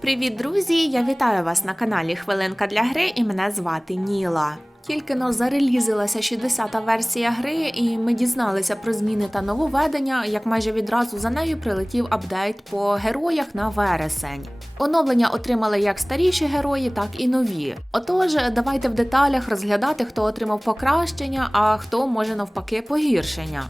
Привіт, друзі! Я вітаю вас на каналі Хвилинка для гри і мене звати Ніла. Тільки но зарелізилася 60-та версія гри, і ми дізналися про зміни та нововведення, як майже відразу за нею прилетів апдейт по героях на вересень. Оновлення отримали як старіші герої, так і нові. Отож, давайте в деталях розглядати, хто отримав покращення, а хто може навпаки погіршення.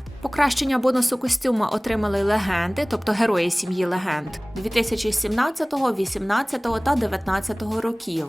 Покращення бонусу костюма отримали легенди, тобто герої сім'ї легенд 2017, 18 та 19 років.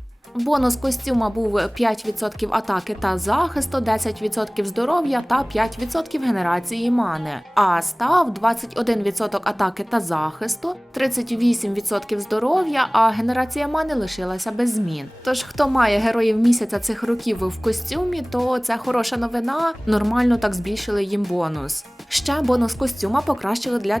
Бонус костюма був 5% атаки та захисту, 10% здоров'я та 5% генерації мани, а став 21% атаки та захисту, 38% здоров'я, а генерація мани лишилася без змін. Тож, хто має героїв місяця цих років в костюмі, то це хороша новина. Нормально так збільшили їм бонус. Ще бонус костюма покращили для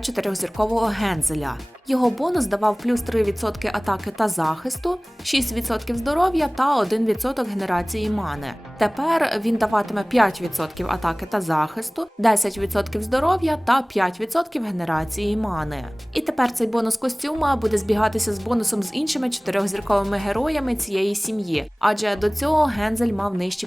чотирьохзіркового гензеля. Його бонус давав плюс 3% атаки та захисту, 6% здоров'я та 1% генерації мани. Тепер він даватиме 5% атаки та захисту, 10% здоров'я та 5% генерації мани. І тепер цей бонус костюма буде збігатися з бонусом з іншими чотирьохзірковими героями цієї сім'ї, адже до цього Гензель мав нижчі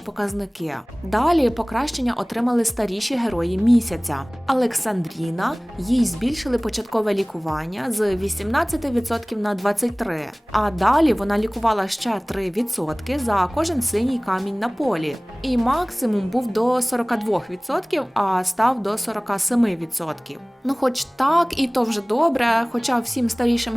показники. Далі покращення отримали старіші герої місяця. Олександріна їй збільшили початкове лікування з 18% на 23%, а далі вона лікувала ще 3% за кожен синій камінь на полі. І максимум був до 42%, а став до 47%. Ну, хоч так, і то вже добре. Хоча всім старішим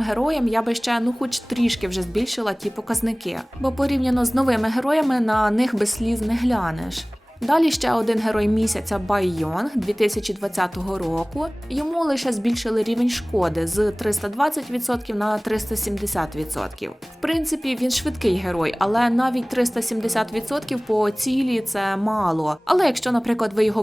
героям я би ще ну хоч трішки вже збільшила ті показники, бо порівняно з новими героями на них без сліз не глянеш. Далі ще один герой місяця Баййонг 2020 року. Йому лише збільшили рівень шкоди з 320% на 370%. В принципі, він швидкий герой, але навіть 370% по цілі це мало. Але якщо, наприклад, ви його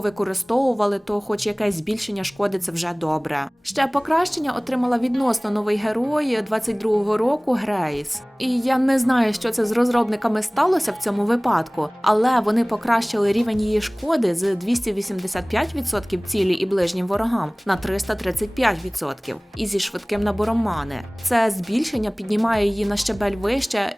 використовували, то хоч якесь збільшення шкоди це вже добре. Ще покращення отримала відносно новий герой 22-го року Грейс. І я не знаю, що це з розробниками сталося в цьому випадку, але вони покращили рівень її шкоди з 285% цілі і ближнім ворогам на 335% і зі швидким набором мани. Це збільшення піднімає її на щебель вище,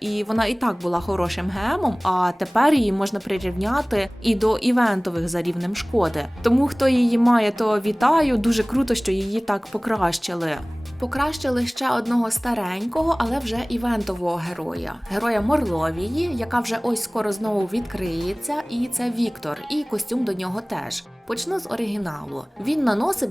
і вона і так була хорошим гемом, а тепер її можна прирівняти і до івентових за рівнем шкоди. Тому хто її має, то вітаю. Дуже круто, що її так покращили. Покращили ще одного старенького, але вже івентового героя. Героя Морловії, яка вже ось скоро знову відкриється, і це Віктор, і костюм до нього теж. Почну з оригіналу. Він наносив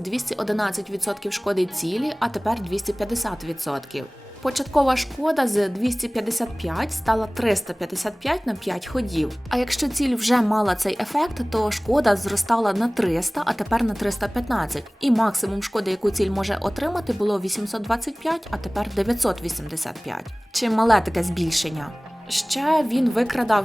211% шкоди цілі, а тепер 250%. Початкова шкода з 255 стала 355 на 5 ходів. А якщо ціль вже мала цей ефект, то шкода зростала на 300, а тепер на 315. І максимум шкоди, яку ціль може отримати, було 825, а тепер 985. Чи мале таке збільшення? Ще він викрадав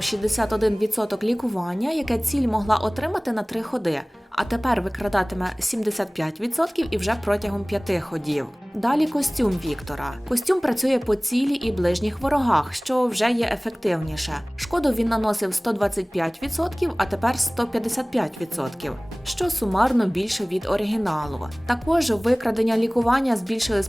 61% лікування, яке ціль могла отримати на 3 ходи. А тепер викрадатиме 75% і вже протягом 5 ходів. Далі костюм Віктора. Костюм працює по цілі і ближніх ворогах, що вже є ефективніше. Шкоду він наносив 125%, а тепер 155%, що сумарно більше від оригіналу. Також викрадення лікування збільшили з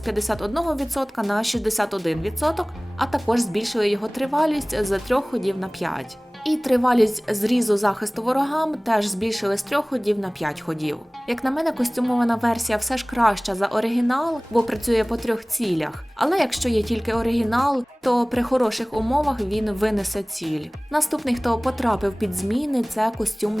51% на 61%, а також збільшили його тривалість з 3 ходів на 5. І тривалість зрізу захисту ворогам теж збільшили з 3 ходів на 5 ходів. Як на мене, костюмована версія все ж краща за оригінал, бо працює по трьох цілях. Але якщо є тільки оригінал, то при хороших умовах він винесе ціль. Наступний, хто потрапив під зміни, це костюм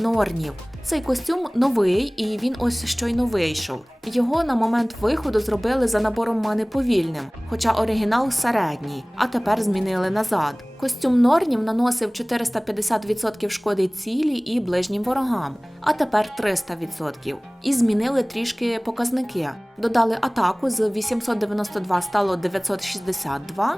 Норнів. Цей костюм новий і він ось щойно вийшов. Його на момент виходу зробили за набором мани повільним, хоча оригінал середній, а тепер змінили назад. Костюм Норнів наносив 450% шкоди цілі і ближнім ворогам, а тепер 300%. І змінили трішки показники. Додали атаку з 892 стало 962,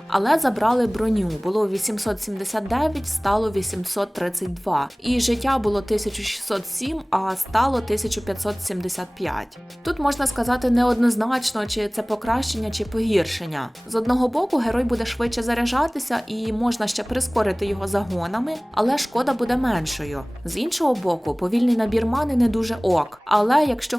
але забрали броню. Було 879, стало 832. І життя було 1607, а стало 1575. Тут можна сказати неоднозначно, чи це покращення, чи погіршення. З одного боку, герой буде швидше заряджатися і можна ще прискорити його загонами, але шкода буде меншою. З іншого боку, повільний набір мани не дуже ок. Але якщо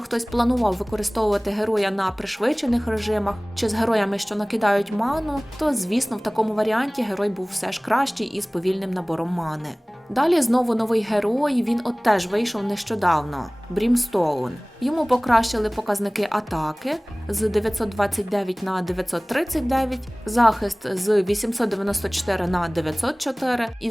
хтось планував використовувати героя на пришвидшених режимах чи з героями, що накидають ману, то звісно в такому варіанті герой був все ж кращий із повільним набором мани. Далі знову новий герой. Він от теж вийшов нещодавно. Брімстоун. Йому покращили показники атаки з 929 на 939, захист з 894 на 904 і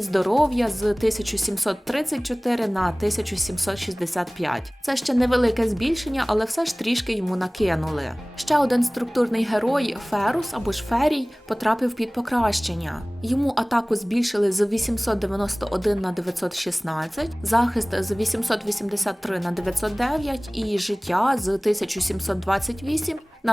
здоров'я з 1734 на 1765. Це ще невелике збільшення, але все ж трішки йому накинули. Ще один структурний герой Ферус або ж Ферій потрапив під покращення. Йому атаку збільшили з 891 на 916, захист з 883 на 909 і життя з 1728 на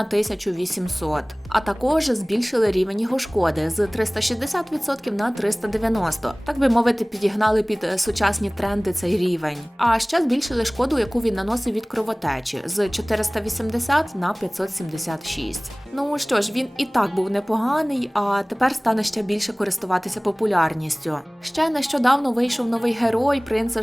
1800. А також збільшили рівень його шкоди з 360% на 390%. Так би мовити, підігнали під сучасні тренди цей рівень. А ще збільшили шкоду, яку він наносив від кровотечі з 480 на 576. Ну що ж, він і так був непоганий, а тепер стане ще більше користуватися популярністю. Ще нещодавно вийшов новий герой принц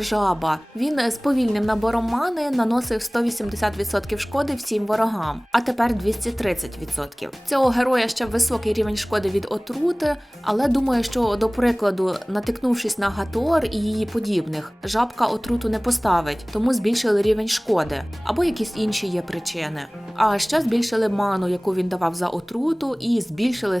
Жаба. Він з повільним набором мани наносив 180% шкоди всім ворогам, а тепер 230%. Цього героя ще високий рівень шкоди від отрути, але думаю, що до прикладу, натикнувшись на Гатор і її подібних, жабка отруту не поставить, тому збільшили рівень шкоди або якісь інші є причини. А ще збільшили ману, яку він давав за отруту, і збільшили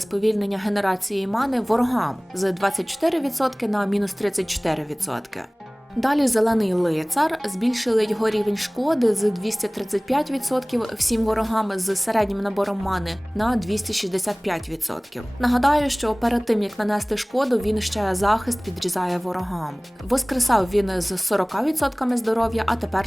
сповільнення генерації мани ворогам з 24% на мінус 34%. Далі зелений лицар збільшили його рівень шкоди з 235% всім ворогам з середнім набором мани на 265%. Нагадаю, що перед тим як нанести шкоду, він ще захист підрізає ворогам. Воскресав він з 40% здоров'я, а тепер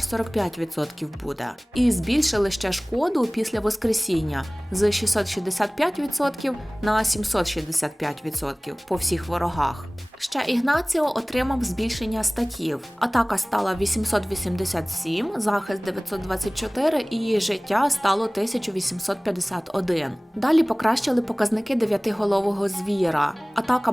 45% буде. І збільшили ще шкоду після воскресіння з 665% на 765% по всіх ворогах. Ще Ігнаціо отримав збільшення статів. Атака стала 887, захист 924 і життя стало 1851. Далі покращили показники дев'ятиголового звіра. Атака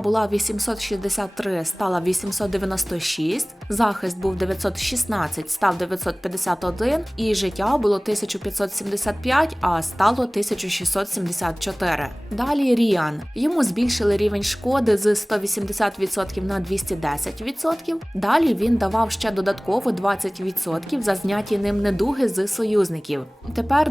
була 863, стала 896, захист був 916, став 951, і життя було 1575, а стало 1674. Далі Ріан. Йому збільшили рівень шкоди з 180% на 210%. Далі він давав ще додатково 20% за зняті ним недуги з союзників. Тепер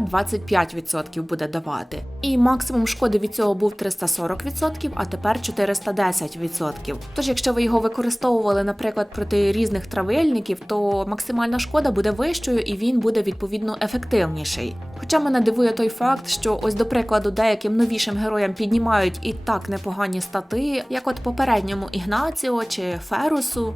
25% буде давати. І максимум шкоди від цього був 340%, а тепер 410%. Тож, якщо ви його використовували, наприклад, проти різних травильників, то максимальна шкода буде вищою і він буде відповідно ефективніший. Хоча мене дивує той факт, що ось до прикладу деяким новішим героям піднімають і так непогані стати, як от попередньому Ігнаціо чи Ферусу,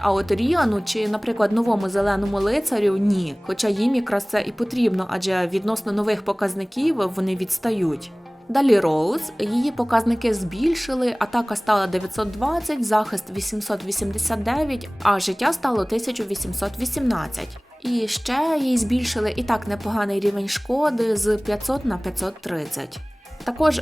а от Ріану чи, наприклад, новому зеленому лицарю ні. Хоча їм якраз це і потрібно, адже відносно нових показників вони відстають. Далі Роуз, її показники збільшили, атака стала 920, захист 889, а життя стало 1818. І ще їй збільшили і так непоганий рівень шкоди з 500 на 530. Також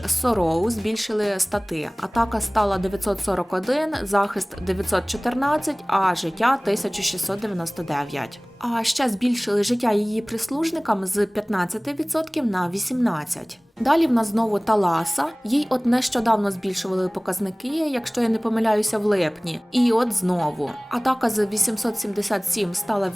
Сороу збільшили стати. Атака стала 941, захист 914, а життя 1699. А ще збільшили життя її прислужникам з 15% на 18%. Далі в нас знову Таласа. Їй от нещодавно збільшували показники, якщо я не помиляюся, в липні. І от знову. Атака з 877 стала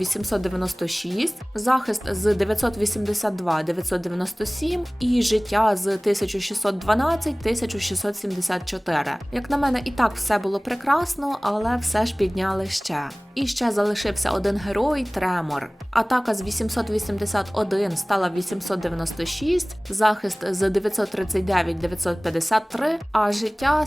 896, захист з 982 997 і життя з 1612 1674. Як на мене, і так все було прекрасно, але все ж підняли ще. І ще залишився один герой Тремор. Атака з 881 стала 896, захист з 939 953, а життя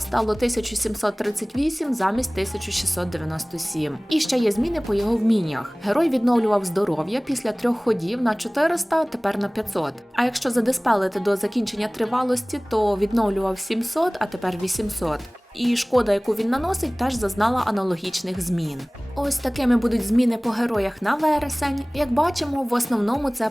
стало 1738 замість 1697. І ще є зміни по його вміннях. Герой відновлював здоров'я після трьох ходів на 400, тепер на 500. А якщо задиспелити до закінчення тривалості, то відновлював 700, а тепер 800 і шкода, яку він наносить, теж зазнала аналогічних змін. Ось такими будуть зміни по героях на вересень. Як бачимо, в основному це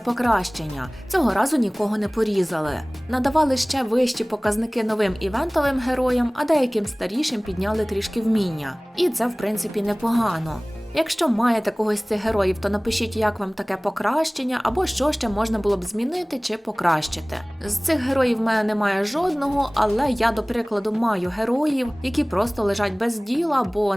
покращення. Цього разу нікого не порізали. Надавали ще вищі показники новим івентовим героям, а деяким старішим підняли трішки вміння. І це, в принципі, непогано. Якщо маєте когось з цих героїв, то напишіть, як вам таке покращення, або що ще можна було б змінити чи покращити. З цих героїв в мене немає жодного, але я, до прикладу, маю героїв, які просто лежать без діла, бо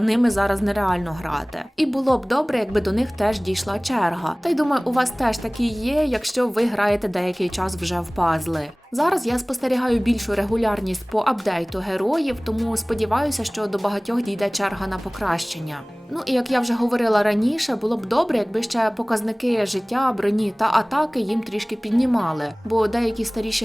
ними зараз нереально грати. І було б добре, якби до них теж дійшла черга. Та й думаю, у вас теж такі є, якщо ви граєте деякий час вже в пазли. Зараз я спостерігаю більшу регулярність по апдейту героїв, тому сподіваюся, що до багатьох дійде черга на покращення. Ну і як я вже говорила раніше, було б добре, якби ще показники життя, броні та атаки їм трішки піднімали, бо деякі старіші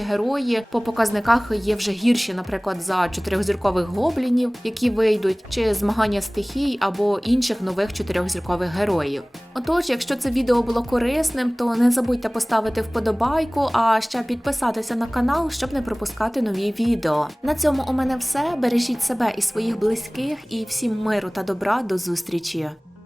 герої по показниках є вже гірші, наприклад, за чотирьохзіркових гоблінів, які вийдуть, чи змагання стихій або інших нових чотирьохзіркових героїв. Отож, якщо це відео було корисним, то не забудьте поставити вподобайку, а ще підписатися на канал, щоб не пропускати нові відео. На цьому у мене все. Бережіть себе і своїх близьких, і всім миру та добра до зустрічі.